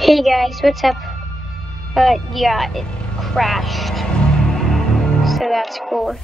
Hey guys, what's up? Uh, yeah, it crashed. So that's cool.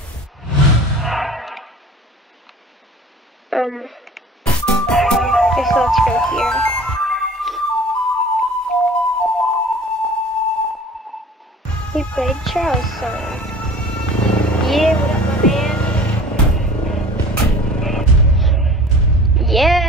Um, guess let's go here. We played Charles' song. Yeah, what up, my man? Yeah.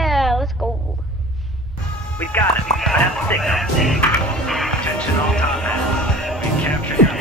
We've got it. I have the signal. Attention all targets. We've captured your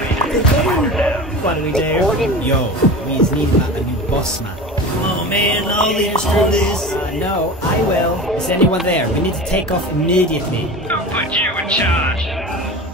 leader. What do we do? Yo, we just need a new boss man. Come on, man, I'll lead us through this. Uh, no, I will. Is anyone there? We need to take off immediately. Who put you in charge?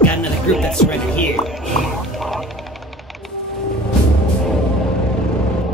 Got another group that's right here.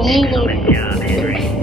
Excellent job, Henry.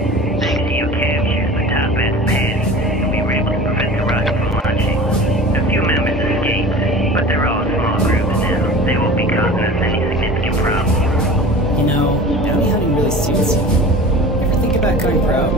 Ever think about going pro?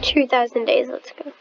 2,000 days, let's go.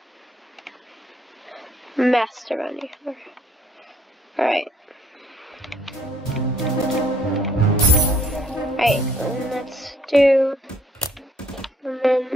Master Hunter. Alright. Alright, let's do. Or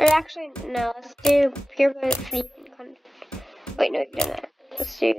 actually, no, let's do Pure. Wait, no, we've done that. Let's do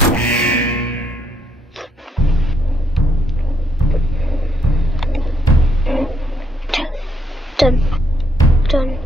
Done. Done.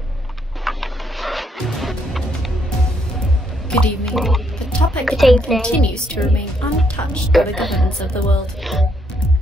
Good evening. The Topic Good Plan evening. continues to remain untouched by the governments of the world.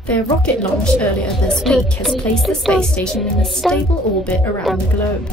Their rocket launch earlier this week has placed the space station in a stable orbit around the globe.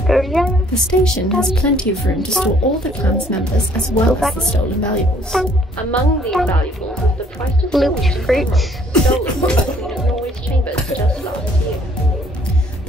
The station has plenty of room to store all the clan's members as well as the stolen valuables. Among these valuables is the priceless Looped fruits.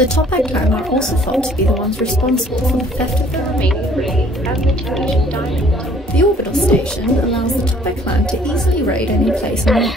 The Toppat clan are also thought to be the ones responsible for the theft of the remaining ring and the Tunisian diamond. The orbital station allows the Toppat clan to easily raid any place on Earth.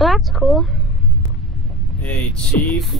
Well, that's cool. Hey, Chief.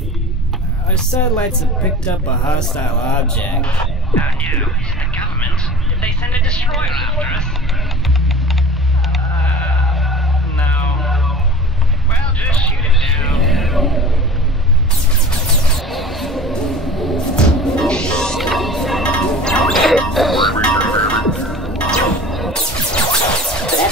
Our satellites have picked up a hostile object. Not you. It's the government. They send a destroyer after us.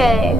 Okay.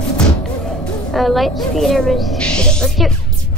Uh, light speed or? Let's do.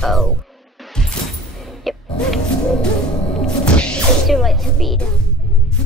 Oh. Yep. Let's do light speed.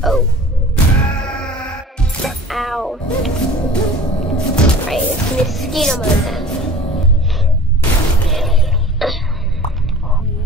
Oh. Ow. Right, it's mosquito mode then.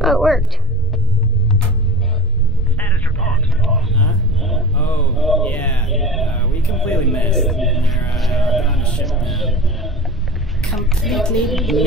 Oh, it worked.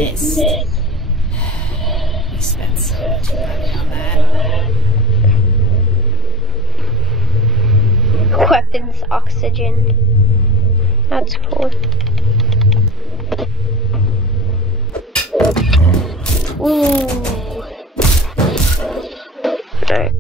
Missed. We spent so much money on that. Weapons oxygen. That's cool. Ooh. Alright.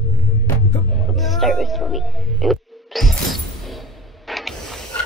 Let's start with we. Oops.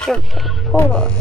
Jump. Hold on.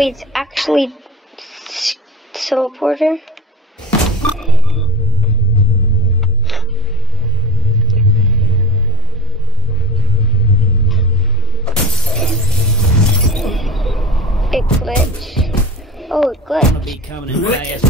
Wait, it's actually teleporter? It glitched. Oh, it glitched.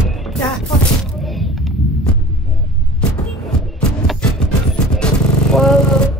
Whoa.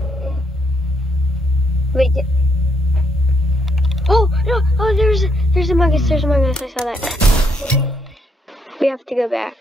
Be coming in fast. yes, I saw that. We have to go back.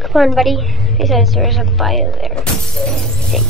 Come on, buddy. Besides, there's a bio there. I think.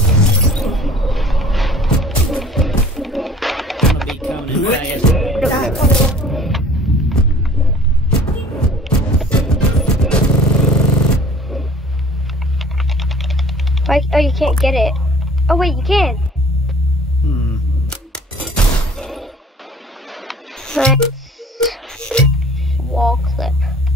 Why? Oh, you can't get it. Oh, wait, you can. Hmm.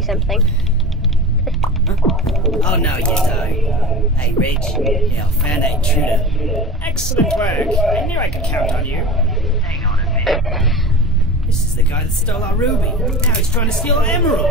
Say something. Oh no, you don't. Hey, Reg. Yeah, I found that intruder. Excellent work. I knew I could count on you. Hang on a minute. This is the guy that stole our ruby. Now he's trying to steal our emerald.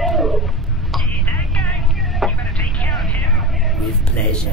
He's that guy. You better take care of him. With pleasure.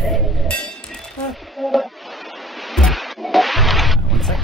One sec.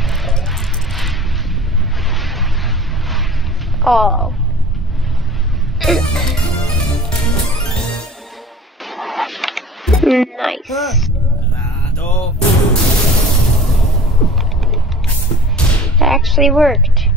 Oh. Nice. That actually worked.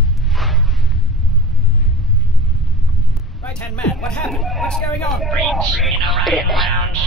Right hand man, what happened? What's going on? Reach in a riot lounge.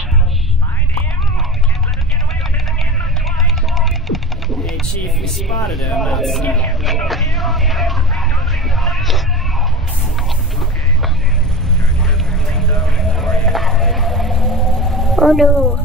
Find him. Can't let him get away with it again. Hey, Chief, we spotted him. Oh no.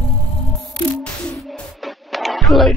You.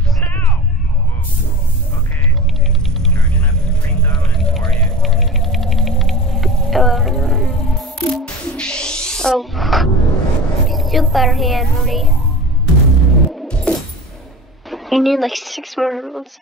Um. Oh. Super handy. You need like six more emeralds.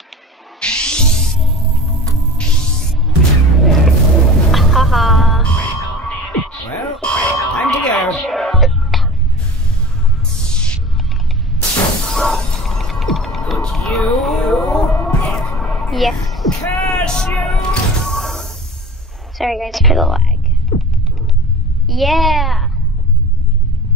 Haha. Well, time to go. Would you Yes. cashew? Sorry guys for the lag. Yeah.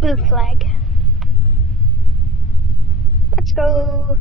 Blue flag. Let's go.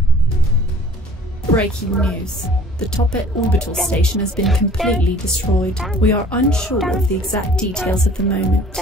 Breaking news. The Toppat orbital station has been completely destroyed. We are unsure of the exact details at the moment.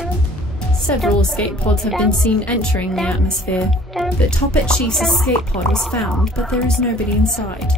Several escape pods have been seen entering the atmosphere. The Toppat Chief's escape pod was found, but there is nobody inside.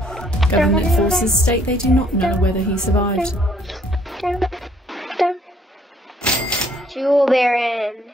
Government forces state they do not know whether he survived. Jewel Baron.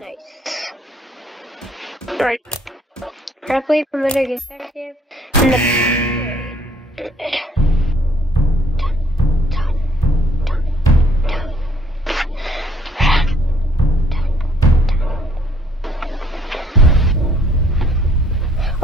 Nice. Alright. Properly promoted executive the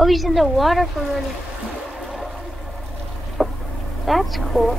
Oh, he's in the water for one. That's cool.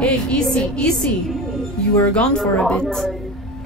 Hey, easy, easy! You were gone for a bit.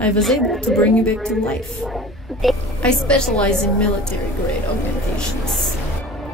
I was able to bring you back to life. I specialize in military grade augmentations.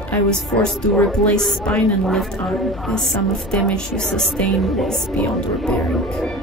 I was forced to replace spine and left arm as some of the damage you sustained was beyond repairing.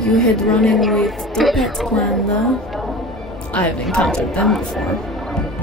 You had run in with the pet though? I've encountered them before.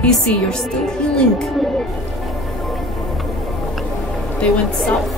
You see, you're still healing. They went south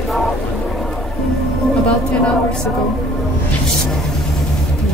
about 10 hours ago.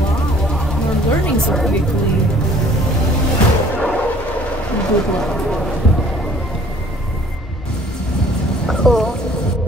Wow, you're learning so quickly. Good luck. Cool.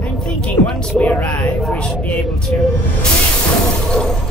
I'm thinking once we arrive, we should be able to.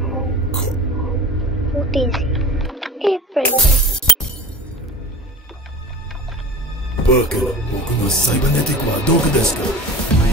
What is it? バカな僕のサイバネティックはどこですか？前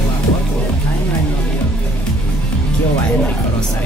は僕のタイムラインの記憶今日はヘンリー殺さ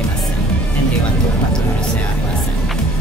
はトッパと許せありません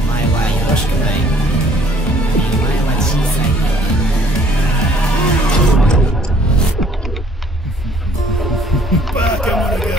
前はよろしくない前は小さいバカ者が。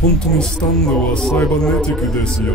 本当にスタンドはサイバネティックですよ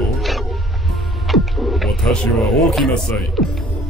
私は大きなさい。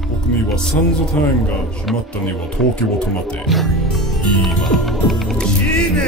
僕にはサンタイムがしまったには東京を止まって。いいわ。いいね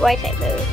White type move.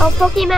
Oh, Pokemon!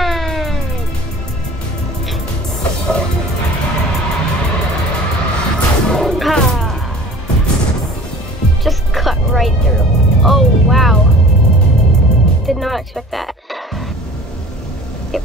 Ah. Just cut right through. Oh, wow. Did not expect that. Yep.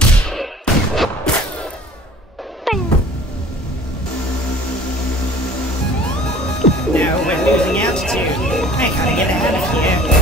No, we're losing altitude. I gotta get out of here.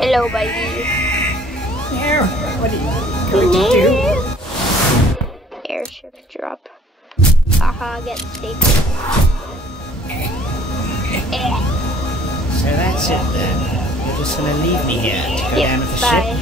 Hello, baby. No, what are you going to do? Airship drop. Haha, get stapled. So that's it then. You're just gonna leave me here to go yep, down with the bye. ship?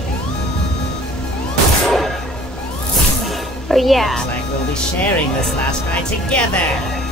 Oh yeah. Looks like we'll be sharing this last ride together.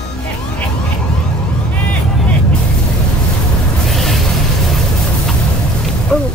Oh,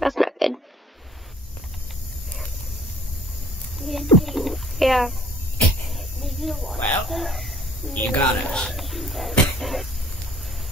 that's not good. Yeah. Well, you got it.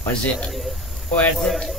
Was it worth it?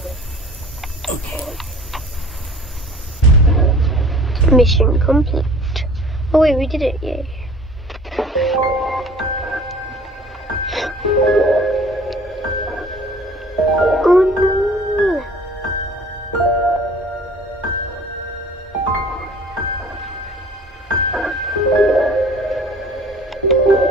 Okay. Mission complete. Oh wait, we did it, yay. Oh no.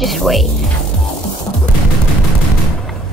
Just wait.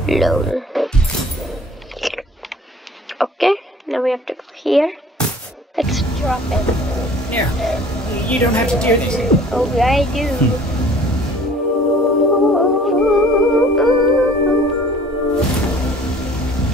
Load. Okay, now we have to go here. Let's drop it. Here, you don't have to do this. Oh, I do.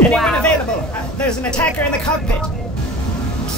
Anyone available? Uh, there's an attacker in the cockpit.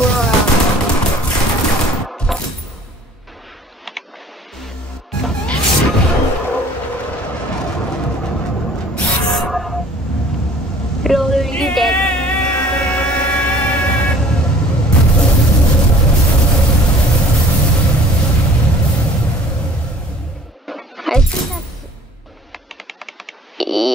Loader,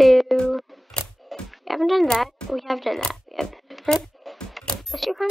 Let's. We haven't done that. We have done that. We have. Huh? Let's do kind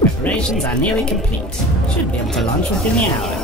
Preparations are nearly complete. Should be able to launch within the hour.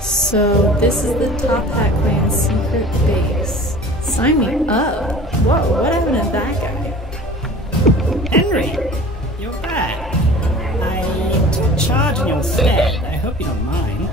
So this is the Toppat Clan secret base. Sign me up. Whoa, what happened to that guy? Henry, you're back. I took charge in your stead. I hope you don't mind.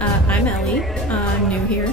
Uh, I'm Ellie. I'm new here.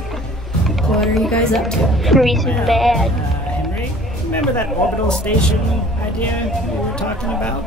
What are you guys up to? Reason bad. Uh, Henry, remember that orbital station idea we were talking about?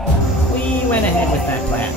We went ahead with that plan.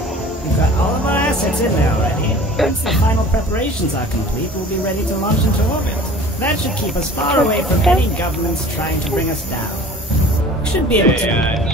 We've got all of our assets in there already. Once the final preparations are complete, we'll be ready to launch into orbit. That should keep us far away from any governments trying to bring us down. We should be able to. Um,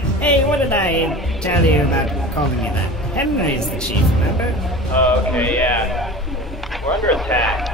hey, what did I tell you about calling you that? Henry is the chief, remember? Oh, okay, yeah. We're under attack.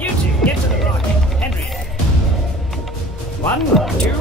You two, get to the rocket. Henry. One, two,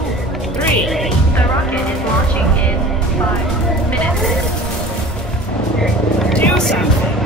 three. The rocket is launching in five minutes. Do something.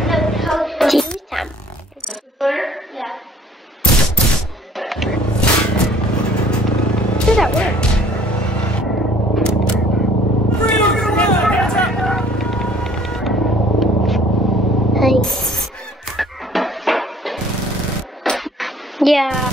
Yeah.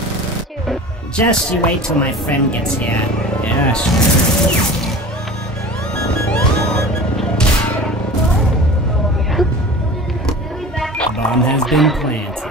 Just you wait till my friend gets here. Sure. Bomb has been planted.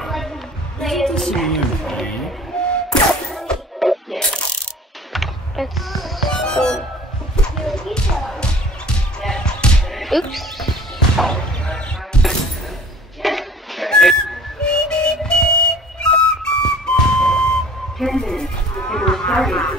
10 minutes. It will start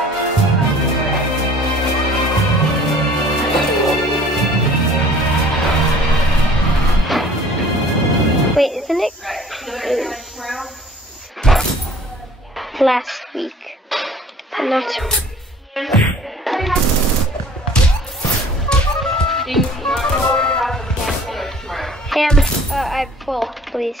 Ham, uh, I'm full, please.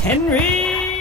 Henry!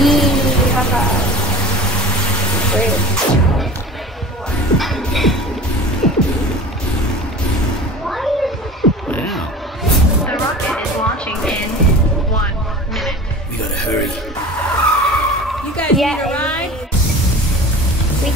Yee,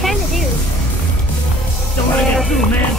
kinda do. Don't wanna get through, man.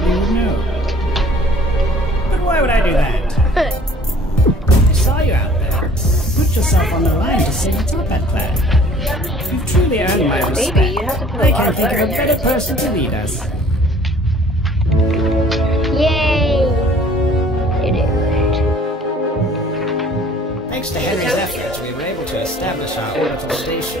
Thanks to Henry's efforts, we were able to establish our orbital station.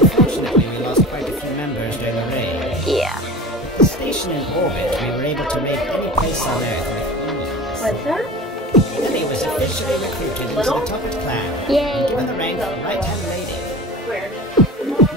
Unfortunately, we lost quite a few members during the raid. Yeah. The station in orbit, we were able to make any place on Earth with ease. What's that? Henry was officially recruited into the Toppat clan Yay. and given the rank of right-hand lady. Where?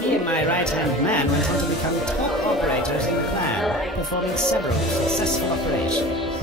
Me and my right-hand man went on to become top operators in the clan, performing several successful operations.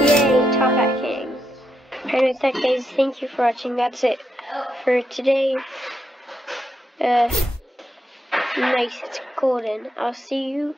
Yay, King. And with that, guys, thank you for watching. That's it for today. Uh, nice, it's golden. I'll see you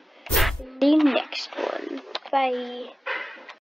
in the next one. Bye.